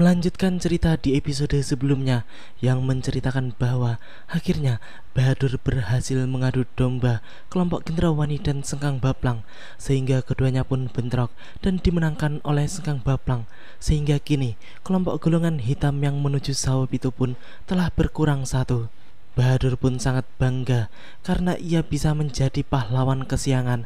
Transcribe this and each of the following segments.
Melanjutkan cerita di episode sebelumnya yang menceritakan bahwa akhirnya Bahadur berhasil mengadu domba kelompok Gendrawani dan Sengkang Baplang sehingga keduanya pun bentrok dan dimenangkan oleh Sengkang Baplang sehingga kini kelompok golongan hitam yang menuju sawab itu pun telah berkurang satu. Bahadur pun sangat bangga karena ia bisa menjadi pahlawan kesiangan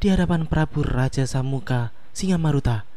di hadapan Prabu Raja Samuka Singa-Maruta.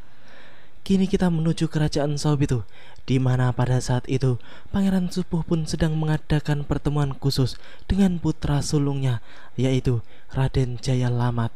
Kini kita menuju kerajaan Saubitu, di mana pada saat itu Pangeran Supuh pun sedang mengadakan pertemuan khusus dengan putra sulungnya, yaitu Raden Jaya Lamat.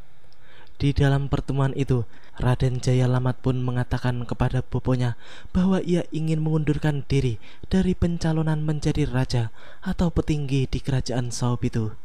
Di dalam pertemuan itu, Raden Jaya Lamat pun mengatakan kepada boponya bahwa ia ingin mengundurkan diri dari pencalonan menjadi raja atau petinggi di kerajaan Saubitu.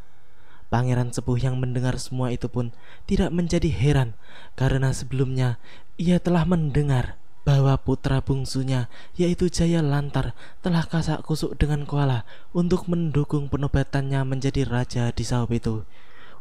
Pangeran Sepuh yang mendengar semua itu pun tidak menjadi heran karena sebelumnya ia telah mendengar bahwa putra bungsunya yaitu Jaya Lantar telah kasak kusuk dengan koala untuk mendukung penobatannya menjadi raja di Saup itu.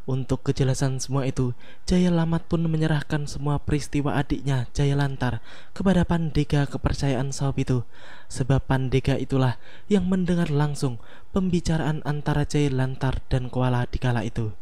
Untuk kejelasan semua itu, Jaya Lamat pun menyerahkan semua peristiwa adiknya Jaya Lantar kepada Pandega kepercayaan Saup itu. Sebab Pandega itulah yang mendengar langsung pembicaraan antara Jaya Lantar dan Kuala di kala itu.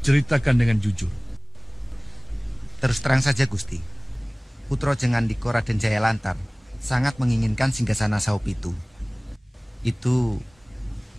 Ceritakan dengan jujur. Terus terang saja Gusti. Putro Jengandiko Raden Jaya Lantar sangat menginginkan singgasana Saup itu. Itu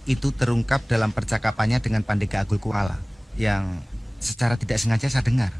itu terungkap dalam percakapannya dengan Pandega Agul Kuala yang secara tidak sengaja saya dengar.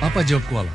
Apa jawab Kuala?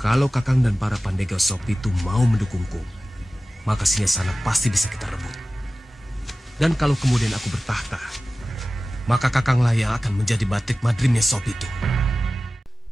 Kalau Kakang dan para pandega Sop itu mau mendukungku, maka sana pasti bisa kita rebut. Dan kalau kemudian aku bertahta, maka Kakanglah yang akan menjadi batik madrimnya Sop itu.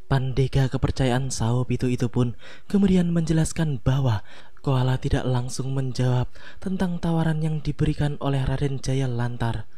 Pandega kepercayaan Sao itu itu pun kemudian menjelaskan bahwa Koala tidak langsung menjawab tentang tawaran yang diberikan oleh Raden Jaya Lantar.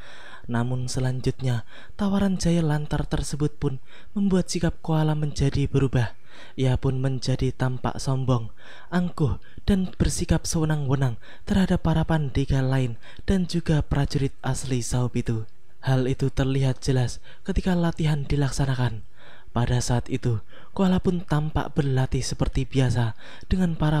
Namun selanjutnya, tawaran Jaya Lantar tersebut pun membuat sikap Koala menjadi berubah. Ia pun menjadi tampak sombong, angkuh, dan bersikap sewenang-wenang terhadap para pandega lain dan juga prajurit asli Saup itu. Hal itu terlihat jelas ketika latihan dilaksanakan. Pada saat itu, Koala pun tampak berlatih seperti biasa dengan para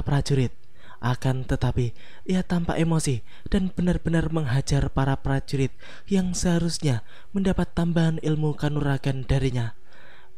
prajurit. Akan tetapi, ia tampak emosi dan benar-benar menghajar para prajurit yang seharusnya mendapat tambahan ilmu kanuragan darinya.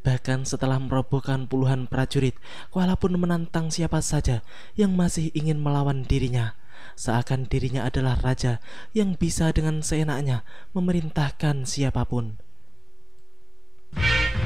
Bahkan setelah merobohkan puluhan prajurit, walaupun menantang siapa saja yang masih ingin melawan dirinya, seakan dirinya adalah raja yang bisa dengan seenaknya memerintahkan siapa pun.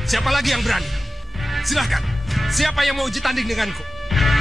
Siapa lagi yang berani? Silahkan, siapa yang mau uji tanding denganku?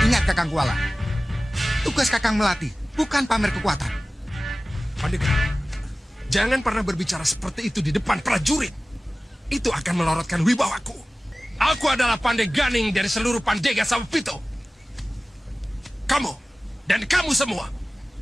Ingat Kakang Kuala, Tugas Kakang melatih, bukan pamer kekuatan. Pandega, jangan pernah berbicara seperti itu di depan prajurit. Itu akan melorotkan wibawaku. Aku adalah Pandeganing dari seluruh Pandega Sawapito. Kamu dan kamu semua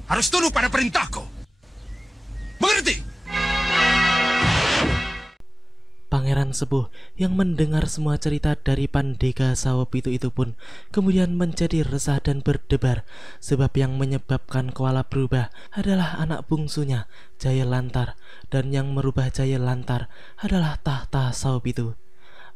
harus tunduk pada perintahku. Mengerti? Pangeran Sepuh yang mendengar semua cerita dari Pandega Sawopitu itu pun kemudian menjadi resah dan berdebar sebab yang menyebabkan Kuala berubah adalah anak bungsunya Jaya Lantar dan yang merubah Jaya Lantar adalah tahta Sawopitu.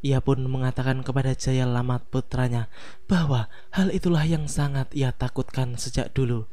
Ia pun mengatakan kepada Jaya Lamat putranya bahwa hal itulah yang sangat ia takutkan sejak dulu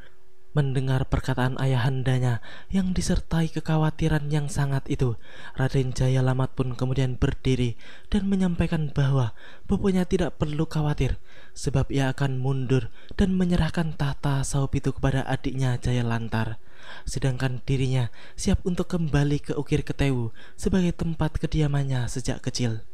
Mendengar perkataan ayahandanya yang disertai kekhawatiran yang sangat itu, Raden Jaya Lamat pun kemudian berdiri dan menyampaikan bahwa boponya tidak perlu khawatir sebab ia akan mundur dan menyerahkan tahta Saup itu kepada adiknya Jaya Lantar. Sedangkan dirinya siap untuk kembali ke Ukir Ketewu sebagai tempat kediamannya sejak kecil.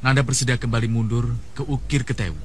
Nanda bersedia kembali mundur ke Ukir Ketewu.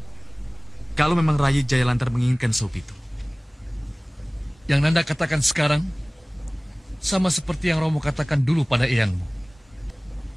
Kalau memang Rayi Jaya Lantar menginginkan Saup itu. Yang Nanda katakan sekarang sama seperti yang Romo katakan dulu pada Eyangmu.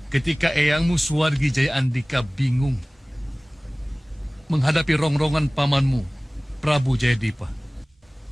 Ketika Eyangmu Suwargi Jaya Andika bingung menghadapi rongrongan pamanmu, Prabu Jayadipa,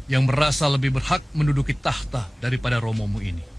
yang merasa lebih berhak menduduki tahta daripada Romomu ini.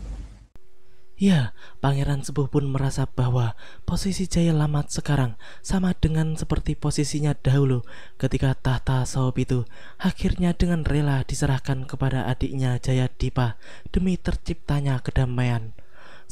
Ya, Pangeran Sepuh pun merasa bahwa posisi Jaya Lamat sekarang sama dengan seperti posisinya dahulu ketika tahta Saub itu akhirnya dengan rela diserahkan kepada adiknya Jaya Dipa demi terciptanya kedamaian.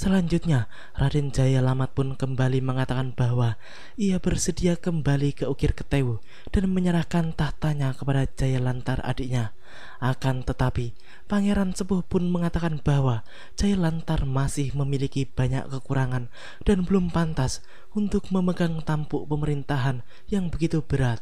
Selanjutnya, Raden Jaya Lamat pun kembali mengatakan bahwa ia bersedia kembali ke Ukir Ketewu dan menyerahkan tahtanya kepada Jaya Lantar adiknya. Akan tetapi, Pangeran Sepuh pun mengatakan bahwa Jaya Lantar masih memiliki banyak kekurangan dan belum pantas untuk memegang tampuk pemerintahan yang begitu berat.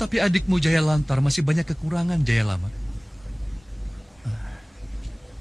Tapi adikmu Jaya Lantar masih banyak kekurangan Jaya Lamat.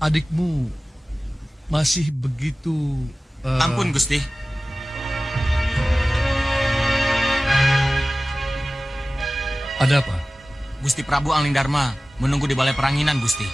Adikmu masih begitu... uh, Ampun, Gusti. Ada apa? Gusti Prabu Angling Dharma menunggu di balai peranginan, Gusti.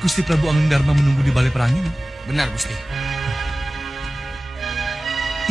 Gusti Prabu Angling Dharma menunggu di balai perang ini. Benar, Gusti.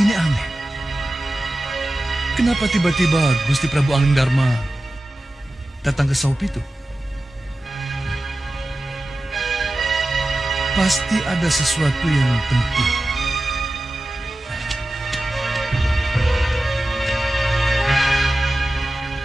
Ini aneh. Kenapa tiba-tiba Gusti Prabu Angling Dharma datang ke Saupitu? Pasti ada sesuatu yang penting.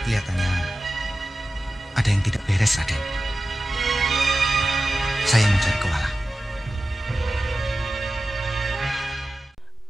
Kelihatannya ada yang tidak beres, Raden. Saya mencari Kuala.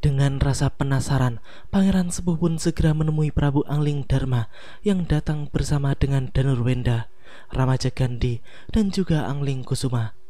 Dengan rasa penasaran, Pangeran Sepuh pun segera menemui Prabu Angling Dharma yang datang bersama dengan Danurwenda, Ramaja Gandhi, dan juga Angling Kusuma.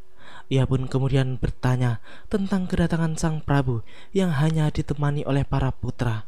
Ia pun kemudian bertanya tentang kedatangan sang Prabu yang hanya ditemani oleh para putra.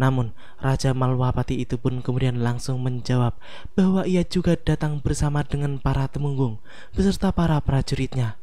Namun, Raja Malwapati itu pun kemudian langsung menjawab bahwa ia juga datang bersama dengan para temunggung beserta para prajuritnya.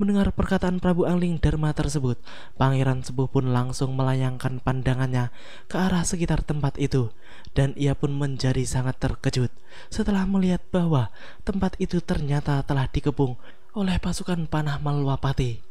Mendengar perkataan Prabu Angling Dharma tersebut, Pangeran Sepuh pun langsung melayangkan pandangannya ke arah sekitar tempat itu, dan ia pun menjadi sangat terkejut setelah melihat bahwa tempat itu ternyata telah dikepung oleh pasukan panah Malwapati.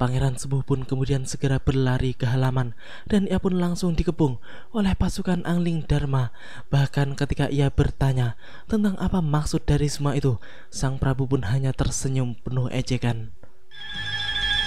Pangeran Sepuh pun kemudian segera berlari ke halaman dan ia pun langsung dikepung oleh pasukan Angling Dharma. Bahkan ketika ia bertanya tentang apa maksud dari semua itu, sang Prabu pun hanya tersenyum penuh ejekan.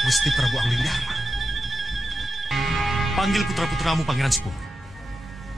Gusti Prabu Angling Dharma. Panggil putra-putramu Pangeran Sepuh.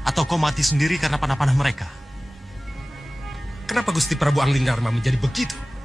Atau kau mati sendiri karena panah-panah mereka. Kenapa Gusti Prabu Angling Dharma menjadi begitu?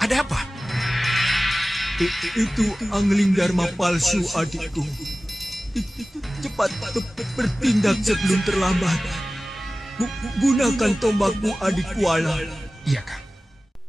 Ada apa? Itu angling dharma palsu adikku. Cepat bertindak sebelum terlambat. Gunakan tombakmu adik Kuala. Iya, Kang.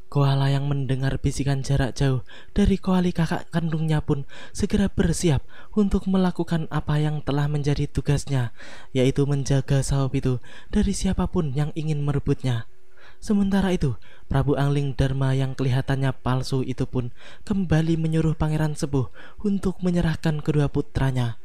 Koala yang mendengar bisikan jarak jauh dari koali kakak kandungnya pun segera bersiap untuk melakukan apa yang telah menjadi tugasnya, yaitu menjaga sawap itu dari siapa pun yang ingin merebutnya. Sementara itu, Prabu Angling Dharma yang kelihatannya palsu itu pun kembali menyuruh Pangeran Sepuh untuk menyerahkan kedua putranya.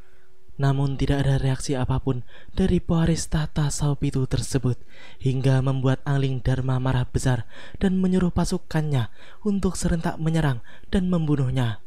Namun tidak ada reaksi apa pun dari pewaris tahta Saupitu tersebut hingga membuat Angling Dharma marah besar dan menyuruh pasukannya untuk serentak menyerang dan membunuhnya.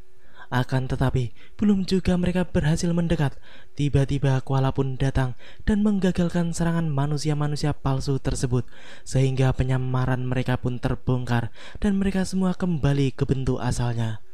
Akan tetapi, belum juga mereka berhasil mendekat, tiba-tiba Kuala pun datang dan menggagalkan serangan manusia-manusia palsu tersebut, sehingga penyamaran mereka pun terbongkar dan mereka semua kembali ke bentuk asalnya.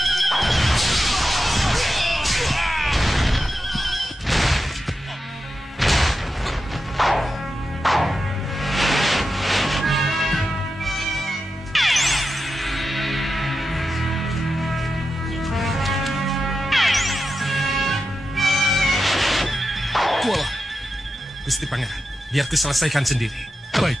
Biar ku selesaikan sendiri. Baik.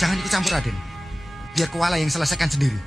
Jangan ikut campur, Raden. Biar Kuala yang selesaikan sendiri.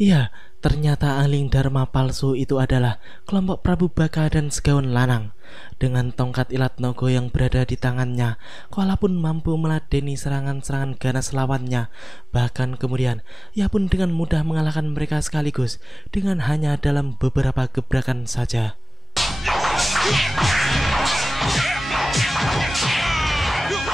Iya, ternyata Angling Dharma palsu itu adalah kelompok Prabu Baka dan Segaun Lanang. Dengan tongkat ilat nogo yang berada di tangannya, Koala pun mampu meladeni serangan-serangan ganas lawannya. Bahkan kemudian, ia pun dengan mudah mengalahkan mereka sekaligus dengan hanya dalam beberapa gebrakan saja.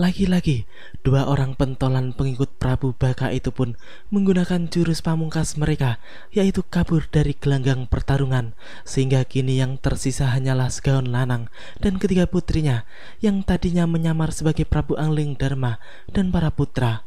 Lagi-lagi, dua orang pentolan pengikut Prabu Baka itu pun menggunakan jurus pamungkas mereka, yaitu kabur dari gelanggang pertarungan, sehingga kini yang tersisa hanyalah Segaon Lanang dan ketiga putrinya, yang tadinya menyamar sebagai Prabu Angling Dharma dan para putra.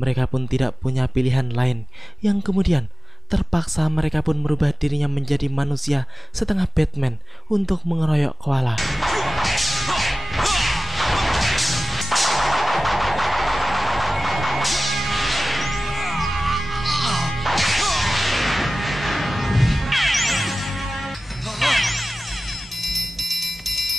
Mereka pun tidak punya pilihan lain, yang kemudian terpaksa mereka pun merubah dirinya menjadi manusia setengah Batman untuk mengeroyok koala.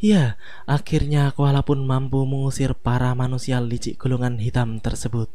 Ya, akhirnya koala pun mampu mengusir para manusia licik golongan hitam tersebut.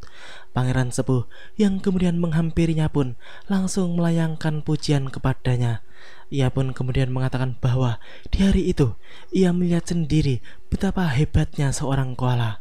Pangeran Sepuh yang kemudian menghampirinya pun langsung melayangkan pujian kepadanya. Ia pun kemudian mengatakan bahwa di hari itu ia melihat sendiri betapa hebatnya seorang koala.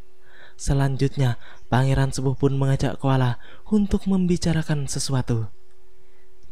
Selanjutnya, Pangeran Sepuh pun mengajak koala untuk membicarakan sesuatu.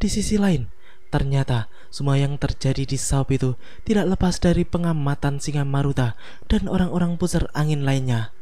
Di sisi lain, Ternyata semua yang terjadi di Saup itu tidak lepas dari pengamatan Singa Maruta dan orang-orang pusar angin lainnya.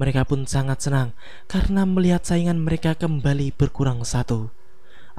Mereka pun sangat senang karena melihat saingan mereka kembali berkurang satu.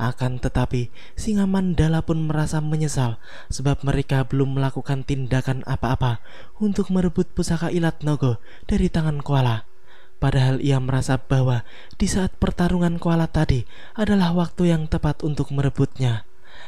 Akan tetapi, Singa Mandala pun merasa menyesal sebab mereka belum melakukan tindakan apa-apa untuk merebut pusaka Ilat Nogo dari tangan koala. Padahal ia merasa bahwa di saat pertarungan koala tadi adalah waktu yang tepat untuk merebutnya.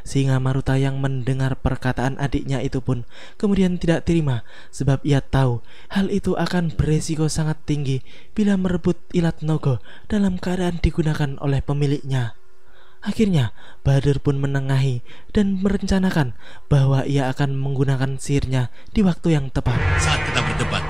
Singa Maruta yang mendengar perkataan adiknya itu pun kemudian tidak terima sebab ia tahu hal itu akan beresiko sangat tinggi bila merebut ilat nogo dalam keadaan digunakan oleh pemiliknya. Akhirnya, Bahadur pun menengahi dan merencanakan bahwa ia akan menggunakan sihirnya di waktu yang tepat. Saat kita berdebat,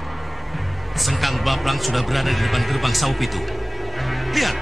Sengkang Baplang sudah berada di depan gerbang saup itu. Lihat,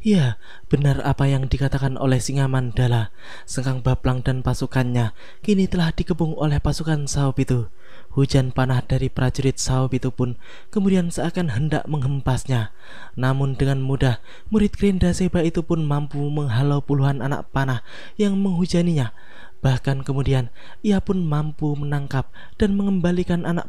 Ya, benar apa yang dikatakan oleh Singa Mandala. Sengkang Baplang dan pasukannya kini telah dikepung oleh pasukan Saup itu. Hujan panah dari prajurit Saup itu pun kemudian seakan hendak menghempasnya. Namun dengan mudah, murid Grinda Seba itu pun mampu menghalau puluhan anak panah yang menghujaninya. Bahkan kemudian ia pun mampu menangkap dan mengembalikan anak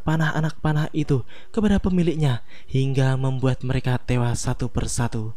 panah-anak panah itu kepada pemiliknya hingga membuat mereka tewas satu persatu.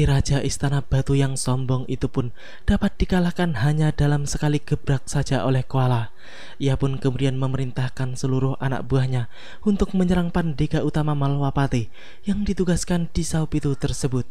Si Raja Istana Batu yang sombong itu pun dapat dikalahkan hanya dalam sekali gebrak saja oleh Kuala. Ia pun kemudian memerintahkan seluruh anak buahnya untuk menyerang Pandega Utama Malwapati yang ditugaskan di Saupitu tersebut.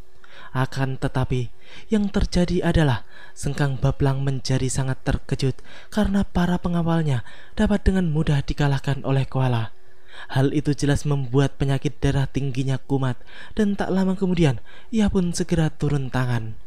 Akan tetapi, yang terjadi adalah Sengkang Bablang menjadi sangat terkejut karena para pengawalnya dapat dengan mudah dikalahkan oleh koala. Hal itu jelas membuat penyakit darah tingginya kumat dan tak lama kemudian ia pun segera turun tangan.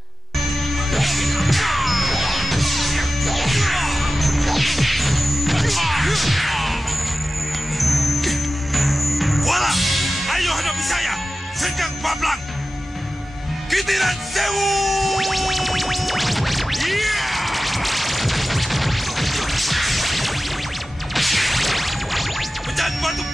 Koala, ayo hadapi saya, Sengkang Bablang! Kitiran Sewu!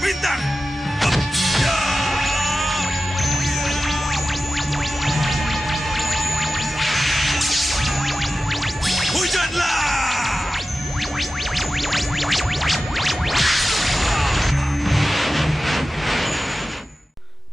Bintang!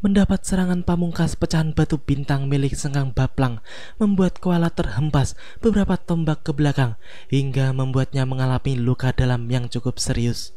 Mendapat serangan pamungkas pecahan batu bintang milik Sengkang Baplang membuat koala terhempas beberapa tombak ke belakang hingga membuatnya mengalami luka dalam yang cukup serius.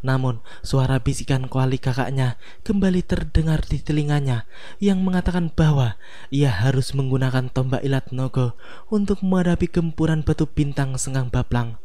Namun, suara bisikan kuali kakaknya kembali terdengar di telinganya yang mengatakan bahwa ia harus menggunakan tombak ilat nogo untuk menghadapi gempuran batu bintang Sengkang Baplang.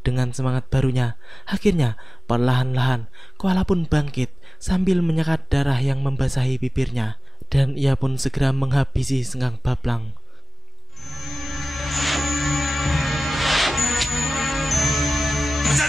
Dengan semangat barunya, akhirnya perlahan-lahan koala pun bangkit sambil menyekat darah yang membasahi bibirnya dan ia pun segera menghabisi sengkang baplang.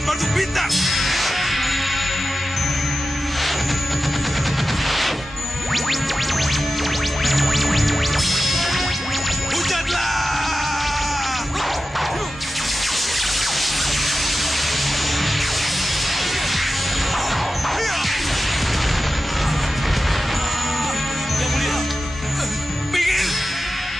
Batu bintang!